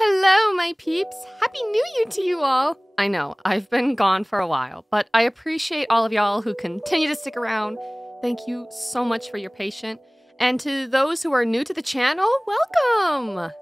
Hello, my peeps. Happy New Year to you all. I know, I've been gone for a while, but I appreciate all of y'all who continue to stick around. Thank you so much for your patience. And to those who are new to the channel, welcome.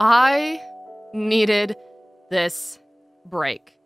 I needed this break.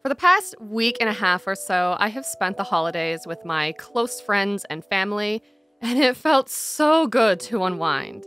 For the past week and a half or so, I have spent the holidays with my close friends and family, and it felt so good to unwind.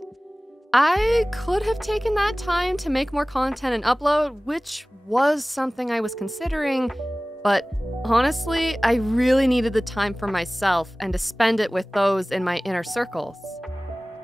I could have taken that time to make more content and upload, which was something I was considering, but honestly, I really needed the time for myself and to spend it with those in my inner circles.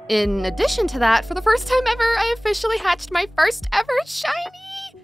In addition to that, for the first time ever, I officially hatched my first ever shiny!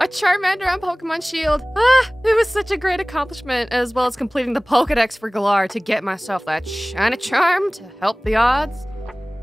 A Charmander on Pokemon Shield. Ah, it was such a great accomplishment, as well as completing the Pokedex for Galar to get myself that shiny charm to help the odds.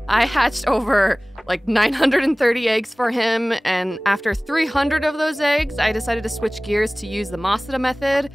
I hatched over like 930 eggs for him, and after 300 of those eggs, I decided to switch gears to use the Masuda method.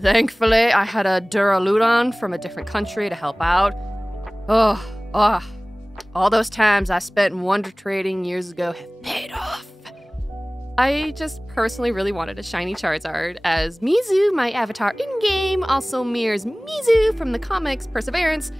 Thankfully, I had a Duraludon from a different country to help out. Oh, oh, all those times I spent in Wonder Trading years ago have paid off. I just personally really wanted a shiny Charizard, as Mizu, my avatar in game, also mirrors Mizu from the comics Perseverance,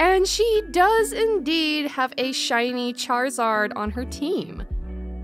and she does indeed have a shiny Charizard on her team.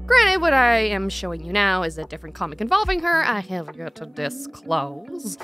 Granted, what I am showing you now is a different comic involving her. I have yet to disclose.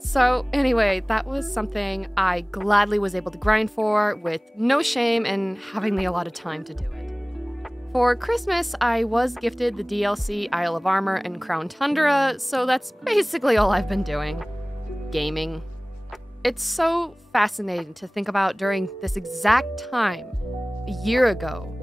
So, anyway, that was something I gladly was able to grind for with no shame and having the allotted time to do it. For Christmas, I was gifted the DLC Isle of Armor and Crown Tundra, so that's basically all I've been doing gaming. It's so fascinating to think about during this exact time, a year ago,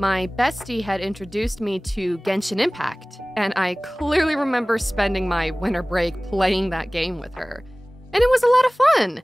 my bestie had introduced me to Genshin Impact, and I clearly remember spending my winter break playing that game with her. And it was a lot of fun,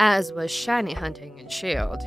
as was shiny hunting and Shield.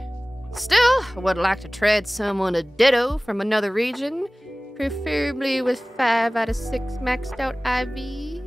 Still, I would like to trade someone a ditto from another region, preferably with 5 out of 6 maxed out IVs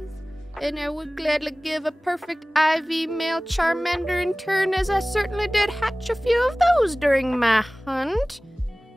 and I would gladly give a perfect IV male Charmander in turn, as I certainly did hatch a few of those during my hunt.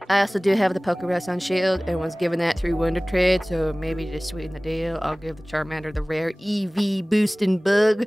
I also do have the Pokerus on Shield, and was given that through Wonder Trade, so maybe to sweeten the deal, I'll give the Charmander the rare EV boosting bug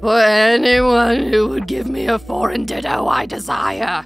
for anyone who would give me a foreign ditto I desire.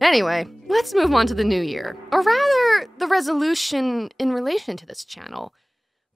Anyway, let's move on to the new year, or rather, the resolution in relation to this channel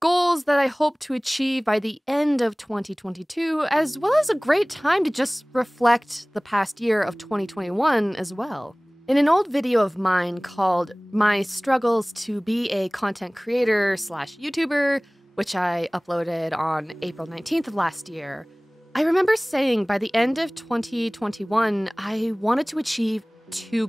goals that I hope to achieve by the end of 2022, as well as a great time to just reflect the past year of 2021 as well. In an old video of mine called My Struggles to Be a Content Creator slash YouTuber, which I uploaded on April 19th of last year, I remember saying by the end of 2021, I wanted to achieve two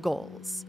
goals.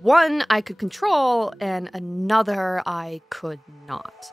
One I could control, and another I could not.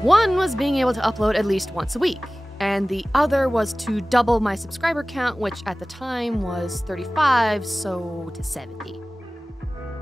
One was being able to upload at least once a week, and the other was to double my subscriber count, which at the time was 35, so to 70.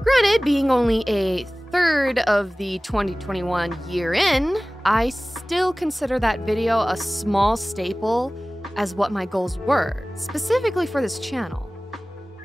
Granted, being only a third of the 2021 year in, I still consider that video a small staple as what my goals were, specifically for this channel.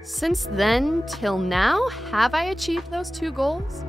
Since then till now, have I achieved those two goals?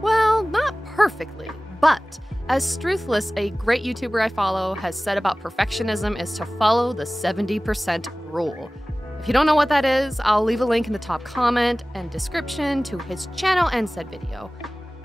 Well, not perfectly, but as Struthless, a great YouTuber I follow, has said about perfectionism is to follow the 70% rule. If you don't know what that is, I'll leave a link in the top comment and description to his channel and said video.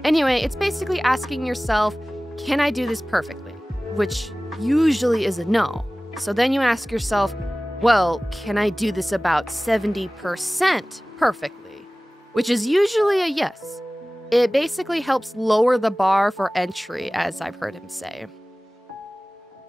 Anyway, it's basically asking yourself, can I do this perfectly? Which usually is a no. So then you ask yourself, well, can I do this about 70% perfectly? Which is usually a yes. It basically helps lower the bar for entry, as I've heard him say.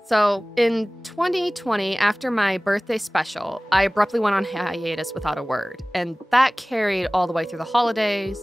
So, in 2020, after my birthday special, I abruptly went on hiatus without a word, and that carried all the way through the holidays.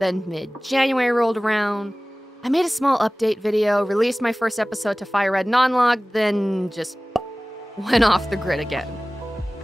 Then mid January rolled around. I made a small update video, released my first episode to Fire Red Nuzlocke, then just went off the grid again.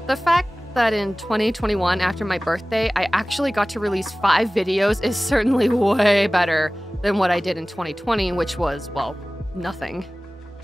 The fact that in 2021, after my birthday, I actually got to release five videos is certainly way better than what I did in 2020, which was, well, nothing.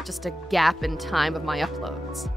Just a gap in time of my uploads.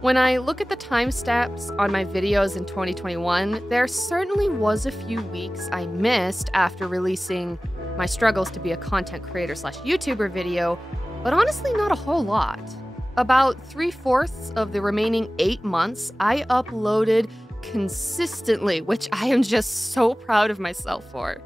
When I look at the time timestamps on my videos in 2021, there certainly was a few weeks I missed after releasing my struggles to be a content creator slash YouTuber video, but honestly, not a whole lot. About three fourths of the remaining eight months, I uploaded consistently, which I am just so proud of myself for.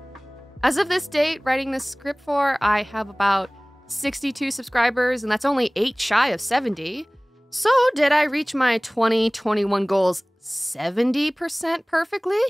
As of this date, writing this script for, I have about 62 subscribers, and that's only 8 shy of 70. So, did I reach my 2021 goals 70% perfectly?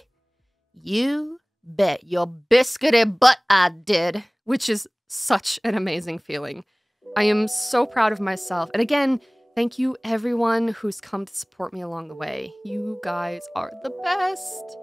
You bet your biscuity butt I did, which is such an amazing feeling. I am so proud of myself. And again, thank you everyone who's come to support me along the way. You guys are the best.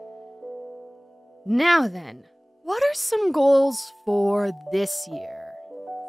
Now then, what are some goals for this year?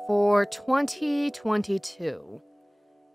For 2022?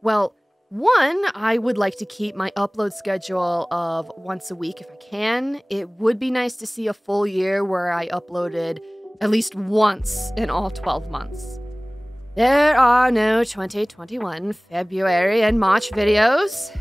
Well, one, I would like to keep my upload schedule of once a week if I can. It would be nice to see a full year where I uploaded at least once in all 12 months. There are no 2021 February and March videos.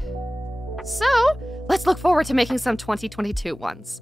So, let's look forward to making some 2022 ones.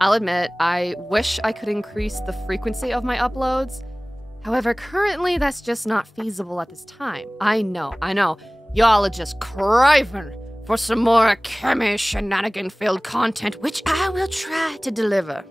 I'll admit, I wish I could increase the frequency of my uploads. However, currently that's just not feasible at this time. I know, I know. Y'all are just craving for some more Kemi shenanigan filled content, which I will try to deliver.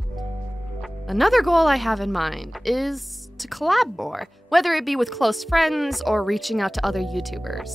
Another goal I have in mind is to collab more, whether it be with close friends or reaching out to other YouTubers.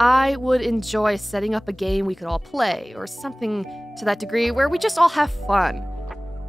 I would enjoy setting up a game we could all play, or something to that degree where we just all have fun.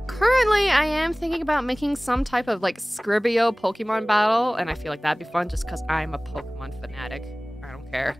Currently, I am thinking about making some type of like Scribio Pokemon battle, and I feel like that'd be fun just because I'm a Pokemon fanatic. I don't care.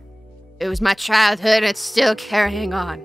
It was my childhood, and it's still carrying on.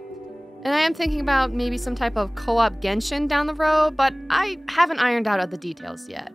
And I am thinking about maybe some type of co op Genshin down the road, but I haven't ironed out all the details yet.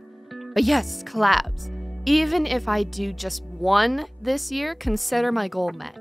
But yes, collabs. Even if I do just one this year, consider my goal met.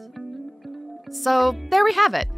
So there we have it.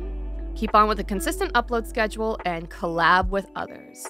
Keep on with a consistent upload schedule and collab with others.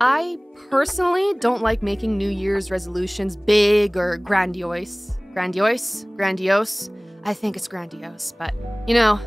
I personally don't like making New Year's resolutions big or grandiose. Grandiose? Grandiose? I think it's grandiose, but you know,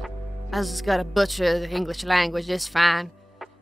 I just gotta butcher the English language, it's fine.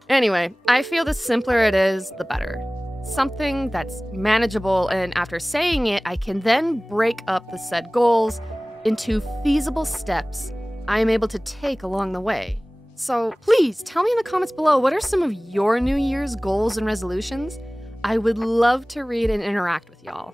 Anyway, I feel the simpler it is, the better. Something that's manageable, and after saying it, I can then break up the said goals into feasible steps I am able to take along the way. So please tell me in the comments below what are some of your New Year's goals and resolutions? I would love to read and interact with y'all.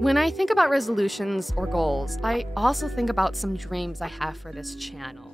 When I think about resolutions or goals, I also think about some dreams I have for this channel.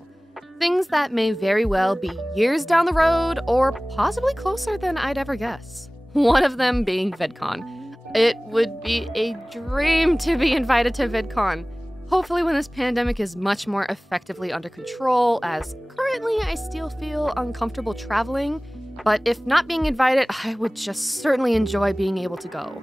Things that may very well be years down the road or possibly closer than I'd ever guess. One of them being VidCon. It would be a dream to be invited to VidCon. Hopefully, when this pandemic is much more effectively under control, as currently I still feel uncomfortable traveling, but if not being invited, I would just certainly enjoy being able to go.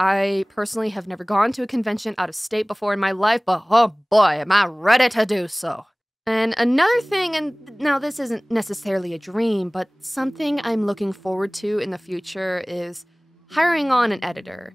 I personally have never gone to a convention out of state before in my life, but oh boy, am I ready to do so. And another thing, and now this isn't necessarily a dream, but something I'm looking forward to in the future is hiring on an editor.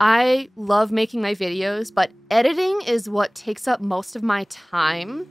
I love making my videos, but editing is what takes up most of my time.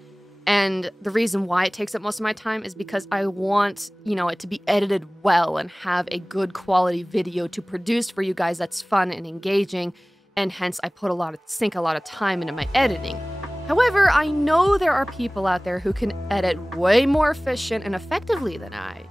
And the reason why it takes up most of my time is because I want, you know, it to be edited well and have a good quality video to produce for you guys that's fun and engaging. And hence I put a lot of sink a lot of time into my editing. However, I know there are people out there who can edit way more efficient and effectively than I.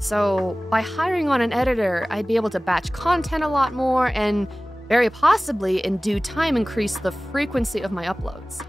So, by hiring on an editor, I'd be able to batch content a lot more and very possibly in due time increase the frequency of my uploads.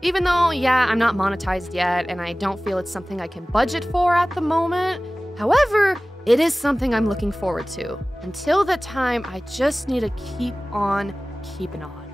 Even though, yeah, I'm not monetized yet and I don't feel it's something I can budget for at the moment, however, it is something I'm looking forward to. Until that time, I just need to keep on keeping on.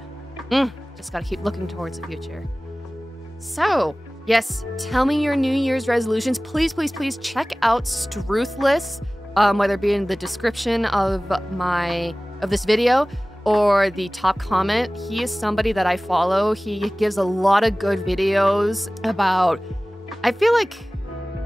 Mm, just gotta keep looking towards the future. So, yes, tell me your New Year's resolutions. Please, please, please check out Struthless, um, whether it be in the description of my of this video or the top comment. He is somebody that I follow. He gives a lot of good videos about, I feel like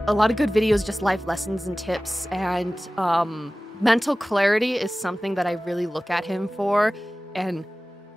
a lot of good videos, just life lessons and tips. And um, mental clarity is something that I really look at him for. And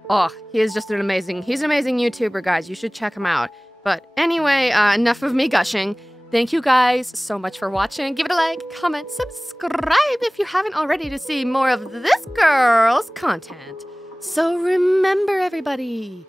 oh, he is just an amazing, he's an amazing YouTuber, guys. You should check him out. But anyway, uh, enough of me gushing. Thank you guys so much for watching. Give it a like, comment, subscribe if you haven't already to see more of this girl's content. So remember, everybody,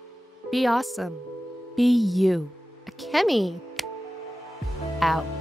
be awesome, be you. Akemi out.